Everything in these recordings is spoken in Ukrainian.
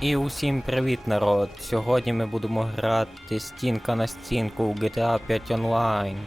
І усім привіт, народ! Сьогодні ми будемо грати стінка на стінку у GTA 5 Online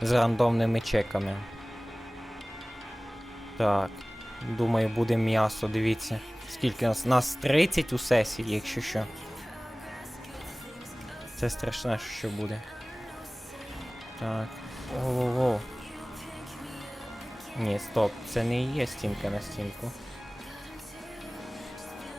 з рандомними чеками. Так, думаю, буде м'ясо, дивіться. Скільки нас? Нас 30 у сесії, якщо що. Це страшне, що буде. Так. Воу-воу-воу. Ні, стоп, це не є стінка на стінку.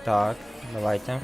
Так, давайте.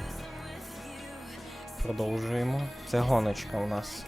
Продовжуємо. Це гоночка у нас.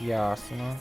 Ясно.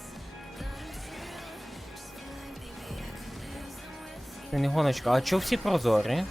Це не гоночка. А чого всі прозорі?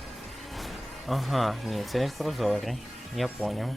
Ага, ні, це не прозорі. Я поняв.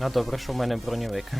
А добре, що в мене броньовик.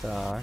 Так.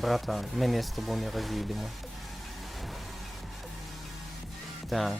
Братан, ми не з тобою не розійдемо. Так.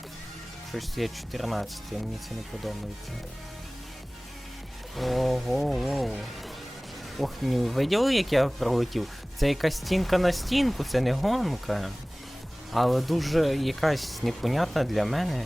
Щось є 14, мені це не подобається. Ого, ого. Ох, ні, виділи, як я пролетів? Це якась стінка на стінку, це не гонка. Але дуже якась непонятна для мене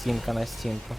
стінка на стінку.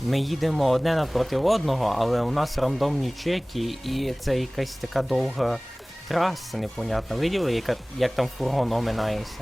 Ми їдемо одне напроти одного, але у нас рандомні чеки, і це якась така довга траса непонятна. Виділи, яка, як там фургон оминається?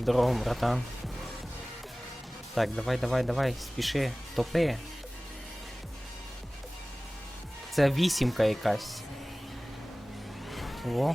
Здорово, братан. Так, давай, давай, давай, спіши, топи. Це вісімка якась. О.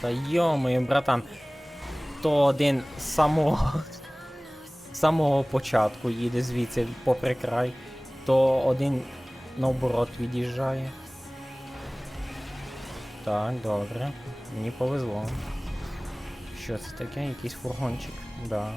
Та йомою, братан. То один з самого самого початку їде звідси попри край, то один наоборот від'їжджає. Так, добре. Мені повезло. Що це таке? Якийсь фургончик? Да.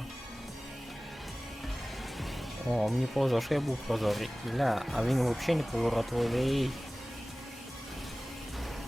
О, мені повезло, що я був прозорий. Бля, а він взагалі не поворотливий.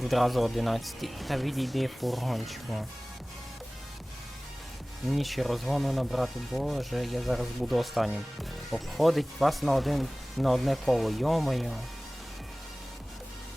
Відразу 11. Та відійди фургончику. Ще розгону набрати, боже, я зараз буду останнім. Обходить вас на один на одне коло, йомаю.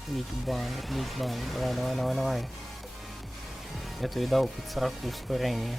Літбан, літбан, давай, давай, давай, давай. Я тобі дав під сраку ускорення.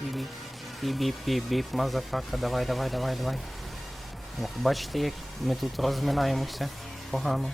Піп, піп, піп, піп, мазафака, давай, давай, давай, давай. Ох, бачите, як ми тут розминаємося погано.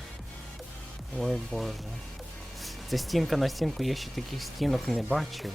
Ой боже. Це стінка на стінку, я ще таких стінок не бачив.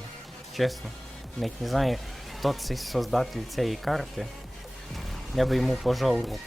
Чесно. Навіть не знаю, хто цей создатель цієї карти. Я би йому пожав руку.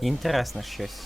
Інтересно щось.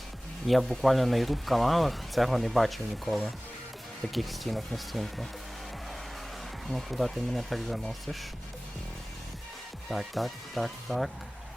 Я буквально на YouTube каналах цього не бачив ніколи. Таких стінок на стінку. Ну куди ти мене так заносиш? Так, так, так, так.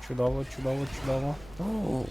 Чудово, чудово, чудово. О,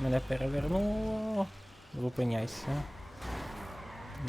мене перевернуло. Зупиняйся.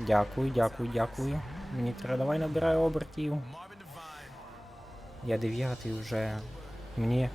Дякую, дякую, дякую. Мені треба давай набираю обертів. Я дев'ятий вже. Мені.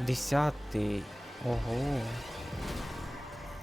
Десятий. Ого.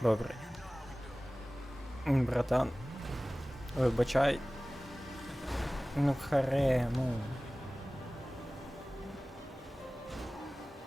Добре. Братан. Вибачай. Ну харе, ну.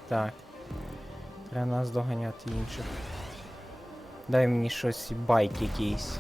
Так. Треба нас доганяти інших. Дай мені щось байк якийсь.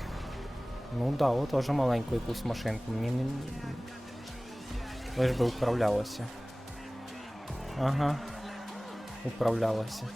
Ну да, от теж маленьку якусь машинку. Мені не. Лиш би управлялося. Ага. Управлялося.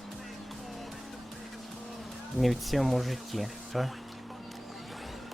Не в цьому житті, так?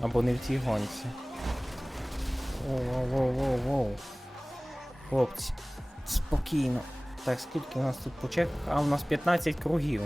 Або не в цій гонці. Воу-воу-воу-воу. Хлопці, спокійно. Так, скільки у нас тут почек? А у нас 15 кругів.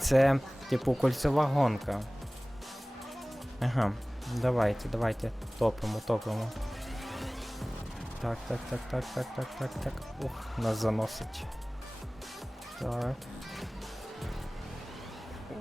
Це, типу, кольцева гонка. Ага, давайте, давайте. Топимо, топимо. Так, так, так, так, так, так, так, так. Ух, нас заносить. Так.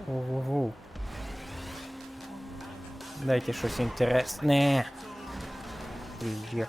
Ого. Дайте щось інтересне. Є.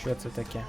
Що це таке?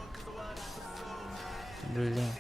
Блін.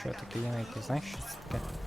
Що таке? Я навіть не знаю, що це таке.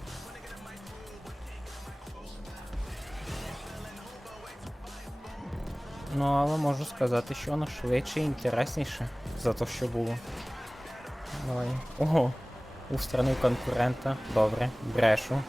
Ну, але можу сказати, що воно швидше і інтересніше за те, що було. Давай. Ого. Устранив конкурента. Добре, брешу.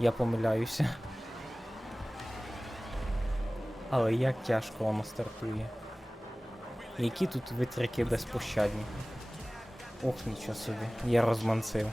Я помиляюся. Але як тяжко воно стартує. Які тут витрики безпощадні. Ох, нічого собі, я розманцив.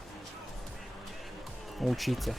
Учіться.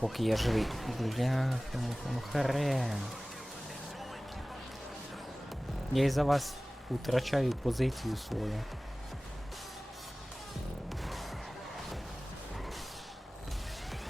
Поки я живий. Бля, ну, ну Я із-за вас втрачаю позицію свою.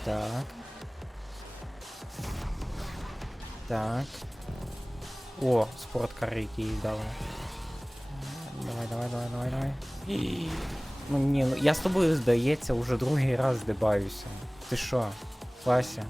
Так. Так. О, спорткар який дали. Давай, давай, давай, давай, давай. Ну ні, ну я з тобою, здається, уже другий раз дебаюся. Ти що, Вася?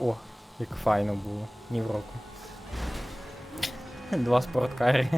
О, як файно було. Ні в року. Два спорткари.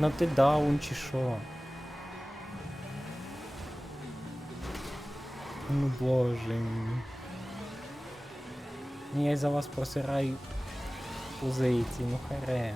Ну ти даун чи що? Ну боже. Ну, Я за вас просираю позиції, ну харе.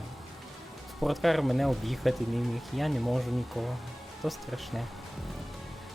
Спорткар мене об'їхати не міг, я не можу нікого. То страшне.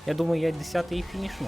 Я думаю, я 10 і фінішну.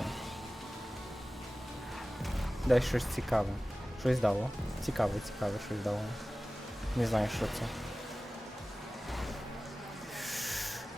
Дай щось цікаве. Щось дало. Цікаве, цікаве, щось дало. Не знаю, що це.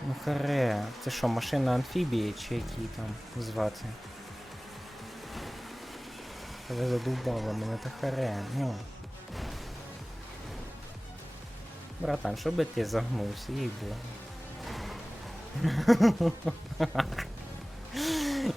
Ну харе, це що, машина амфібії чи які там звати? Ви задовбали мене та харе, ну. Братан, що би ти загнувся, їй було.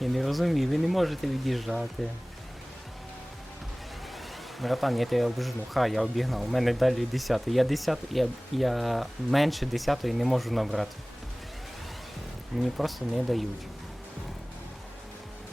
Я не розумію, ви не можете від'їжджати. Братан, я тебе обжену. Ха, я обігнав. У мене далі 10. Я 10, я, я менше 10 не можу набрати. Мені просто не дають.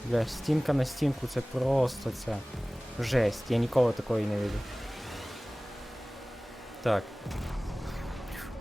Бля, стінка на стінку, це просто це. Жесть, я ніколи такої не видів. Так.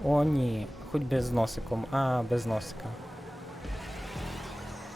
О, ні. Хоч без носиком. А, без носика.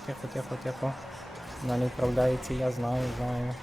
Тихо, тихо, тихо. Вона не управляється, я знаю, знаю.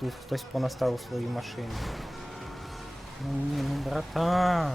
Тут хтось понаставив свої машини. Ну ні, ну братан.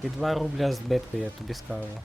Ти 2 рубля збитку, я тобі скажу.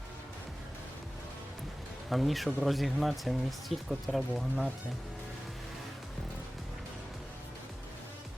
А мені, щоб розігнатися, мені стільки треба гнати.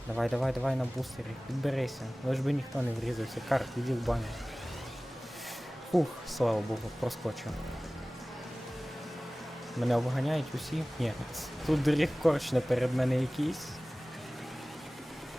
Давай, давай, давай на бустері, підберися. Лиш би ніхто не врізався. Карт, іди в баню. Фух, слава Богу, проскочив. Мене обганяють усі? Ні. Тут корчне перед мене якийсь.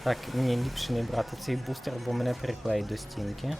Так, мені ліпше не брати цей бустер, бо мене приклеїть до стінки.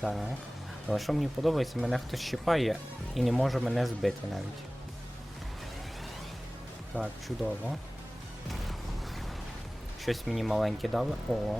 Так. Але що мені подобається, мене хтось щипає і не може мене збити навіть. Так, чудово. Щось мені маленьке дали. О.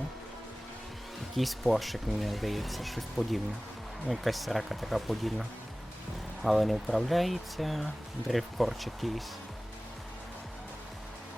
Якийсь поршик мені здається, щось подібне. Ну, якась срака така подібна. Але не управляється. Дрифт-корч якийсь.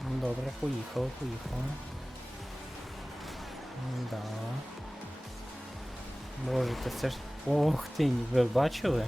Ну, Добре, поїхали, поїхали. Да. Боже, та це ж. Ох ти, ви бачили?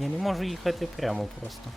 Я не можу їхати прямо просто.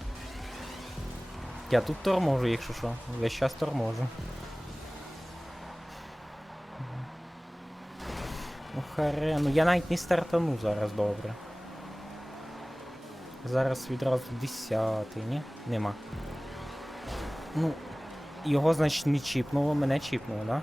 Я тут торможу, якщо що. Весь час торможу. Харе, ну я навіть не стартану зараз добре. Зараз відразу 10, ні? Нема. Ну, його, значить, не чіпнуло, мене чіпнуло, да?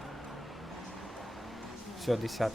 Все, 10.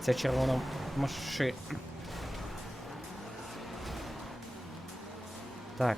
Це червона машина. Так.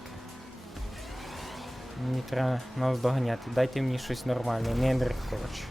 Мені треба нас доганяти. Дайте мені щось нормальне, не Ender коротше.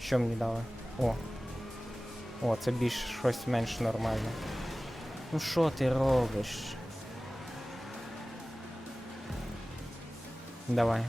Що мені дали? О. О, це більш щось менш нормальне. Ну що ти робиш? Давай.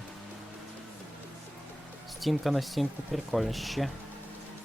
Стінка на стінку прикольно ще.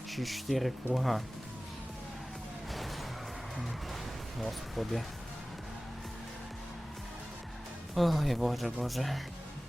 Ще 4 круга. Господи. Ой, боже, боже.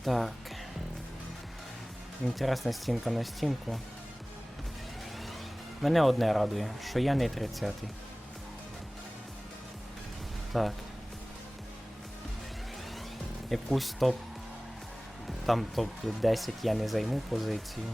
Так. Інтересна стінка на стінку. Мене одне радує, що я не 30-й. Так. Якусь топ там топ-10 я не займу позицію.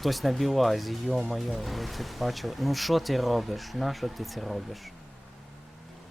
Хтось на білазі, йо-моє, ви це бачили. Ну що ти робиш? Нащо ти це робиш?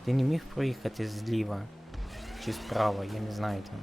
Ти не міг проїхати зліва чи справа, я не знаю там.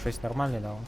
Щось нормальне дало?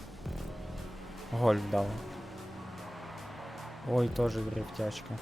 Гольф дало. Ой, теж дрифтячка.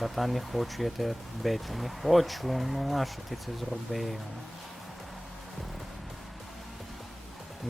Бата не хочу я тебе бити, не хочу, ну нащо ти це зробив?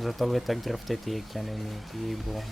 Зато ви так дрифтите, як я не вмію, їй богу.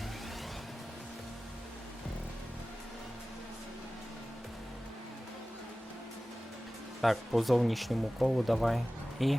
Так, по зовнішньому колу давай. І.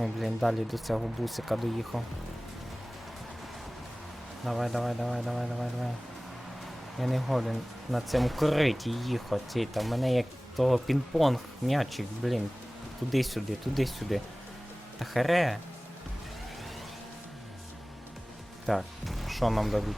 Ой, блін, далі до цього бусика доїхав. Давай, давай, давай, давай, давай, давай. Я не годен на цьому кориті їхати. Та в мене як того пінг-понг м'ячик, блін. Туди-сюди, туди-сюди. Та харе. Так, що нам дадуть?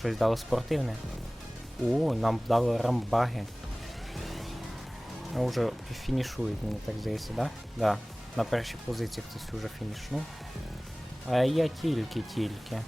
Щось дало спортивне? О, нам дали рамбаги. Ну, Уже фінішують, мені так здається, да? Да. На першій позиції хтось уже фінішнув. А я тільки-тільки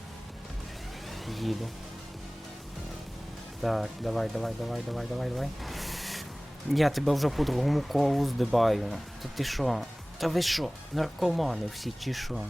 їду. Так, давай, давай, давай, давай, давай, давай. Я тебе вже по другому колу здибаю. Та ти що? Та ви що? Наркомани всі чи що?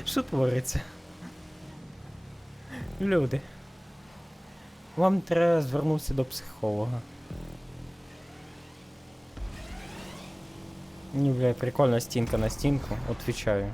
Що твориться? Люди. Вам треба звернутися до психолога. Ні, бля, прикольна стінка на стінку, отвічаю.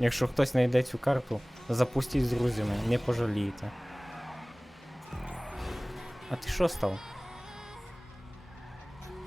Якщо хтось знайде цю карту, запустіть з друзями, не пожалієте. А ти що став?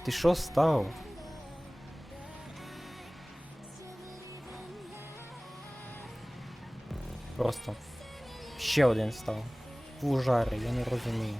Ти що став? Просто. Ще один став. Вужари, я не розумію.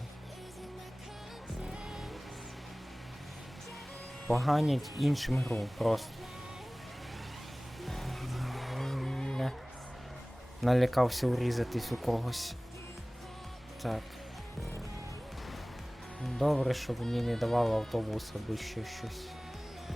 Поганять іншим гру просто. Не. Налякався урізатись у когось. Так. Добре, що мені не давало автобуса або ще щось.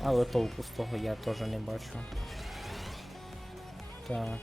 Але толку з того я теж не бачу. Так.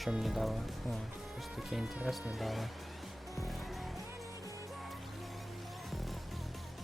Що мені дали? О, щось таке інтересне дали.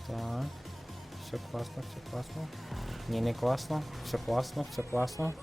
Так. Все класно, все класно. Ні, не класно. Все класно, все класно.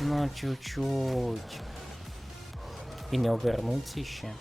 Ну, чуть-чуть. І не обернуться ще.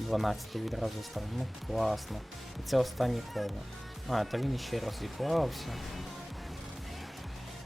12 відразу став. Ну, класно. І це останнє коло. А, та він іще розіклався.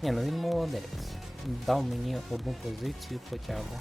Ні, ну він молодець. Дав мені одну позицію хоча б.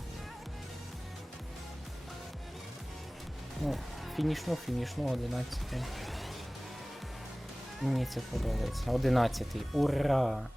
Ну, фінішну, фінішну, 11. Мені це подобається. 11. Ура!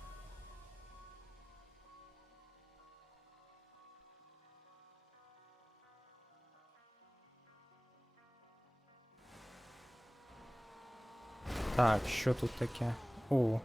Так, що тут таке? О.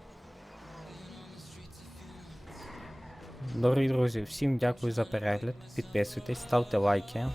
Дорогі друзі, всім дякую за перегляд. Підписуйтесь, ставте лайки.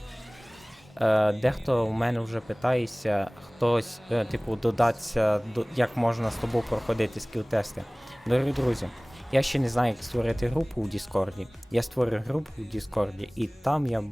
Е, дехто у мене вже питається, хтось, е, типу, додатися, до, як можна з тобою проходити скіл-тести. Дорогі друзі, я ще не знаю, як створити групу у Діскорді. Я створю групу у Діскорді, і там я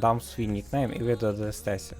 дам свій нікнейм і ви додастеся.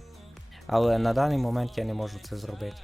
Але на даний момент я не можу це зробити.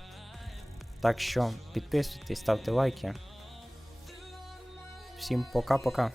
Так що підписуйтесь, ставте лайки. Всім пока-пока.